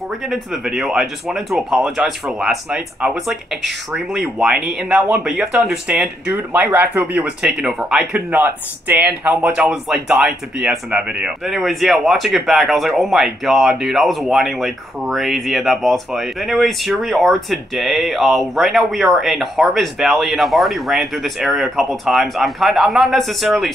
Before we get into the video, I just wanted to apologize for last night. I was like extremely whiny in that one, but you have to understand, dude, my rat phobia was taken over. I could not stand how much I was like dying to BS in that video. But anyways, yeah, watching it back, I was like, oh my god, dude, I was whining like crazy at that boss fight. But anyways, here we are today. Uh, right now we are in Harvest Valley, and I've already ran through this area a couple times. I'm kind of, I'm not necessarily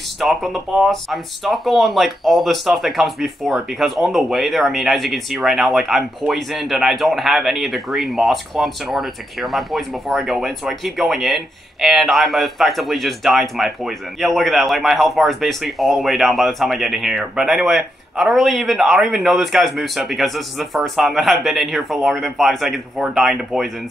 stuck on the boss. I'm stuck on like all the stuff that comes before it, because on the way there, I mean, as you can see right now, like I'm poisoned and I don't have any of the green moss clumps in order to cure my poison before I go in. So I keep going in and I'm effectively just dying to my poison. Yeah, look at that. Like my health bar is basically all the way down by the time I get in here. But anyway, I don't really even, I don't even know this guy's moveset because this is the first time that I've been in here for longer than 5 seconds before dying to poison.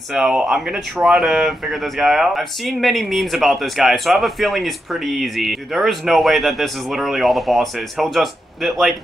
So I'm gonna try to figure this guy out. I've seen many memes about this guy, so I have a feeling he's pretty easy. Dude, there is no way that this is literally all the boss is. He'll just, like,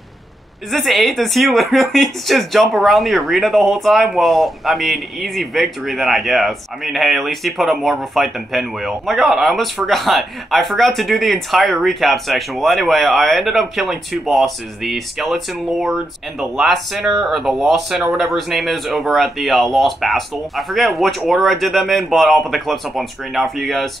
is this 8? Does he literally just jump around the arena the whole time? Well, I mean, easy victory then, I guess. I mean, hey, at least he put up more of a fight than Pinwheel. Oh my god, I almost forgot. I forgot to do the entire recap section. Well, anyway, I ended up killing two bosses. The Skeleton Lords and the Last Sinner, or the Lost Sinner, whatever his name is, over at the uh, Lost Bastille. I forget which order I did them in, but I'll put the clips up on screen now for you guys.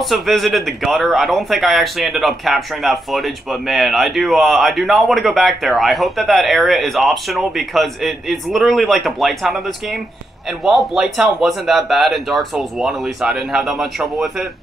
Also visited the gutter. I don't think I actually ended up capturing that footage, but man, I do uh, I do not want to go back there. I hope that that area is optional because it, it's literally like the Blighttown of this game. And while Blighttown wasn't that bad in Dark Souls 1, at least I didn't have that much trouble with it,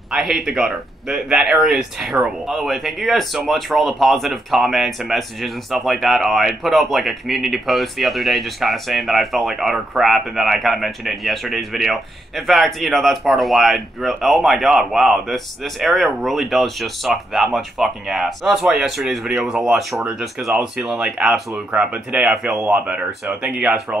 I hate the gutter. That area is terrible. By the way, thank you guys so much for all the positive comments and messages and stuff like that. Uh, I put up like a community post the other day just kind of saying that I felt like utter crap and then I kind of mentioned it in yesterday's video. In fact, you know, that's part of why I Oh my god, wow. This this area really does just suck that much fucking ass. That's why yesterday's video was a lot shorter just because I was feeling like absolute crap. But today I feel a lot better. So thank you guys for all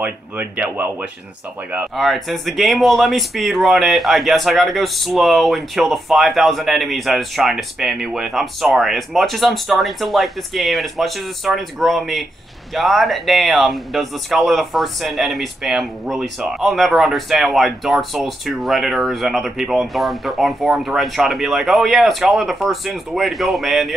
like the get well wishes and stuff like that. Alright, since the game won't let me speed run it, I guess I gotta go slow and kill the 5,000 enemies I was trying to spam me with. I'm sorry. As much as I'm starting to like this game and as much as it's starting to grow on me, God damn, does the Scholar of the First Sin enemy spam really suck. I'll never understand why Dark Souls 2 Redditors and other people on, forum, on forum threads try to be like, oh yeah, Scholar of the First Sin's the way to go, man. The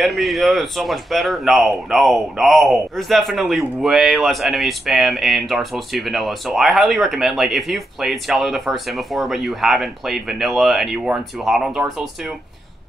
enemy uh, is so much better. No, no, no. There's definitely way less enemy spam in Dark Souls 2 Vanilla, so I highly recommend, like, if you've played Scholar of the First Sin before, but you haven't played Vanilla and you weren't too hot on Dark Souls 2,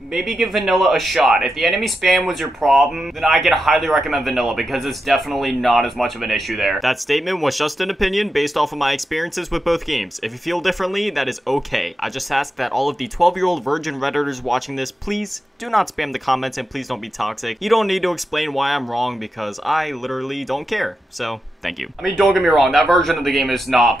maybe give Vanilla a shot. If the enemy spam was your problem, then I can highly recommend Vanilla because it's definitely not as much of an issue there. That statement was just an opinion based off of my experiences with both games. If you feel differently, that is okay. I just ask that all of the 12-year-old virgin redditors watching this, please do not spam the comments and please don't be toxic. You don't need to explain why I'm wrong because I literally don't care. So, thank you. I mean, don't get me wrong, that version of the game is not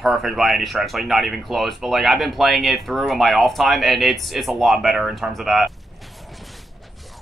perfect by any stretch, like not even close, but like I've been playing it through in my off time and it's it's a lot better in terms of that.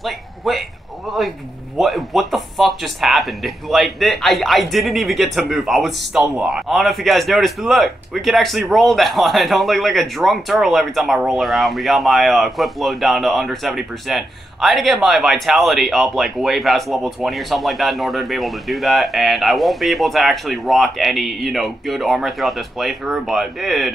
Like, wait, like, what, what the fuck just happened? like, I, I didn't even get to move. I was stun locked. I don't know if you guys noticed, but look, we can actually roll now. I don't look like a drunk turtle every time I roll around. We got my uh, equip load down to under 70%. I had to get my vitality up like way past level 20 or something like that in order to be able to do that, and I won't be able to actually rock any, you know, good armor throughout this playthrough, but it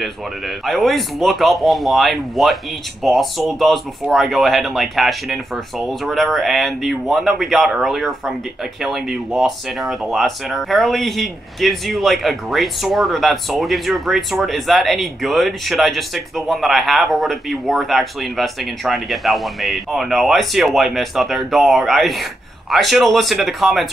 is what it is. I always look up online what each boss soul does before I go ahead and like cash it in for souls or whatever, and the one that we got earlier from uh, killing the Lost Sinner the Last Sinner, apparently he gives you like a great sword or that soul gives you a great sword. Is that any good? Should I just stick to the one that I have or would it be worth actually investing in trying to get that one made? Oh no, I see a white mist up there. Dog, I... I should have listened to the comments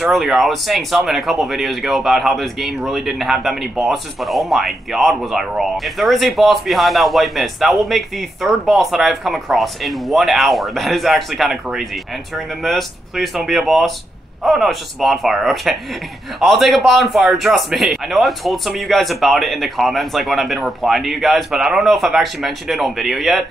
earlier. I was saying something a couple videos ago about how this game really didn't have that many bosses, but oh my god, was I wrong. If there is a boss behind that white mist, that will make the third boss that I've come across in one hour. That is actually kind of crazy. Entering the mist. Please don't be a boss. Oh no, it's just a bonfire, okay. I'll take a bonfire, trust me. I know I've told some of you guys about it in the comments, like when I've been replying to you guys, but I don't know if I've actually mentioned it on video yet.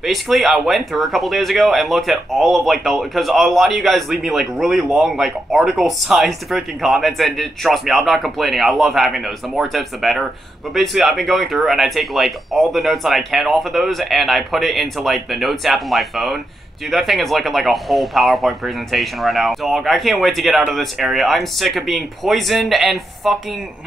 Basically, I went through a couple days ago and looked at all of like the, because a lot of you guys leave me like really long, like article-sized freaking comments, and trust me, I'm not complaining. I love having those. The more tips, the better. But basically, I've been going through and I take like all the notes that I can off of those, and I put it into like the notes app on my phone. Dude, that thing is looking like a whole PowerPoint presentation right now. Dog, I can't wait to get out of this area. I'm sick of being poisoned and fucking...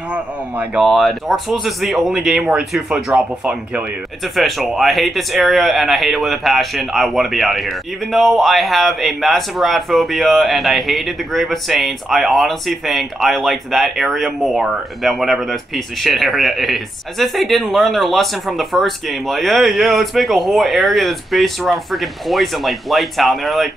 Oh my god. Dark Souls is the only game where a two-foot drop will fucking kill you. It's official. I hate this area and I hate it with a passion. I want to be out of here. Even though I have a massive rat phobia and I hated the Grave of Saints, I honestly think I liked that area more than whatever this piece of shit area is. As if they didn't learn their lesson from the first game. Like, hey, yeah, let's make a whole area that's based around freaking poison. Like, Blighttown. They're like,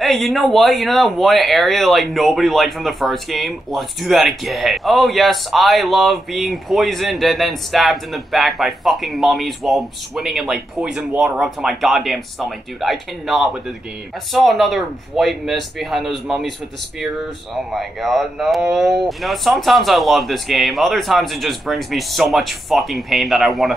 Hey, you know what? You know that one area that, like, nobody liked from the first game? Let's do that again. Oh, yes, I love being poisoned and then stabbed in the back by fucking mummies while swimming in, like, poison water up to my goddamn stomach, dude. I cannot with this game. I saw another white mist behind those mummies with the spears. Oh my god, no. You know, sometimes I love this game. Other times it just brings me so much fucking pain that I want to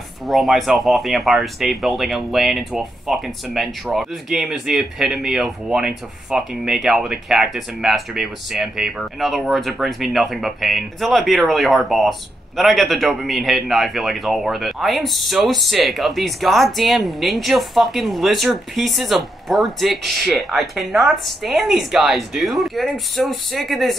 throw myself off the Empire State Building and land into a fucking cement truck. This game is the epitome of wanting to fucking make out with a cactus and masturbate with sandpaper. In other words, it brings me nothing but pain. Until I beat a really hard boss. Then I get the dopamine hit and I feel like it's all worth it. I am so sick of these goddamn ninja fucking lizard pieces of bird dick shit. I cannot stand these guys, dude. Getting so sick of this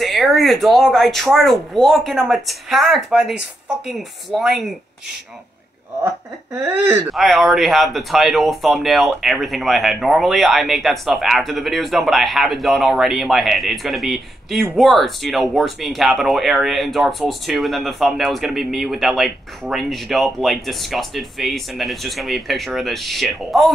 area, dog. I try to walk and I'm attacked by these fucking flying... Oh I already have the title, thumbnail, everything in my head. Normally, I make that stuff after the video is done, but I have it done already in my head. It's gonna be the worst, you know, worst being capital area in Dark Souls 2, and then the thumbnail is gonna be me with that, like, cringed up, like, disgusted face, and then it's just gonna be a picture of this shithole. Oh,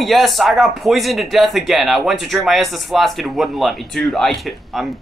yes, I got poisoned to death again. I went to drink my Estus flask and it wouldn't let me. Dude, I can- I'm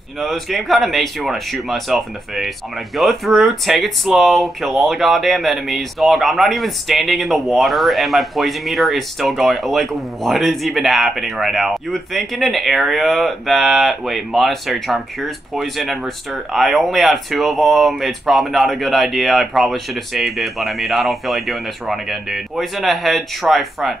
you know, this game kind of makes me want to shoot myself in the face. I'm gonna go through, take it slow, kill all the goddamn enemies. Dog, I'm not even standing in the water and my poison meter is still going. Like, what is even happening right now? You would think in an area that... Wait, Monastery Charm cures poison and restore... I only have two of them. It's probably not a good idea. I probably should have saved it, but I mean, I don't feel like doing this run again, dude. Poison ahead, try front.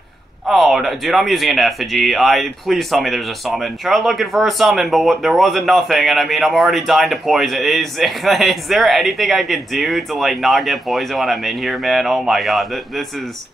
Oh, dude, I'm using an effigy. I please tell me there's a summon. Try looking for a summon, but there wasn't nothing, and I mean, I'm already dying to poison. Is is there anything I can do to like not get poisoned when I'm in here, man? Oh my god, th this is.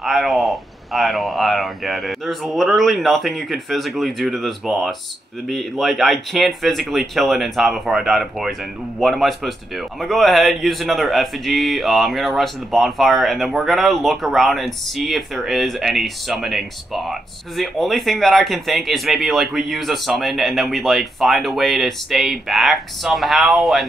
I don't. I don't, I don't get it. There's literally nothing you can physically do to this boss. Be, like, I can't physically kill it in time before I die to poison. What am I supposed to do? I'm gonna go ahead, use another effigy, uh, I'm gonna rush to the bonfire, and then we're gonna look around and see if there is any summoning spots. Because the only thing that I can think is maybe, like, we use a summon, and then we, like, find a way to stay back somehow, and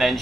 then,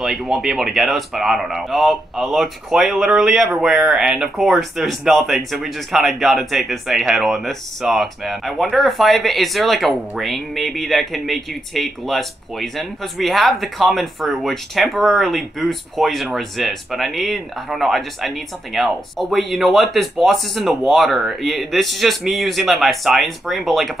like, it won't be able to get us, but I don't know. Nope, I looked quite literally everywhere, and of course, there's nothing, so we just kind of gotta take this thing head on. This sucks, man. I wonder if I have, is there like a ring maybe that can make you take less poison? Because we have the common fruit, which temporarily boosts poison resist, but I need, I don't know, I just, I need something else. Oh wait, you know what? This boss is in the water. This is just me using like my science brain, but like if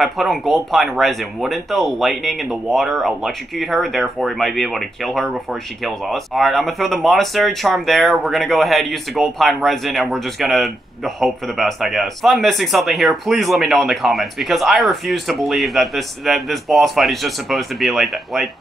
I put on gold pine resin, wouldn't the lightning in the water electrocute her? Therefore, we might be able to kill her before she kills us. Alright, I'm gonna throw the monastery charm there. We're gonna go ahead, use the gold pine resin, and we're just gonna hope for the best, I guess. If I'm missing something here, please let me know in the comments, because I refuse to believe that this that this boss fight is just supposed to be like that. Like,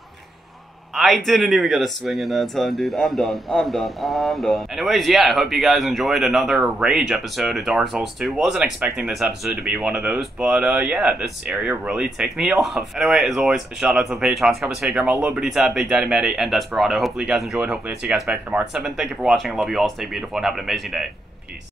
I didn't even get a swing in that time, dude. I'm done. I'm done. I'm done. Anyways, yeah, I hope you guys enjoyed another Rage episode of Dark Souls 2. Wasn't expecting this episode to be one of those, but uh, yeah, this area really ticked me off. Anyway, as always, shout out to the patrons, Compass Fake Grandma, Low Booty Tab, Big Daddy Matty, and Desperado. Hopefully you guys enjoyed. Hopefully I see you guys back tomorrow at 7. Thank you for watching. I love you all. Stay beautiful and have an amazing day.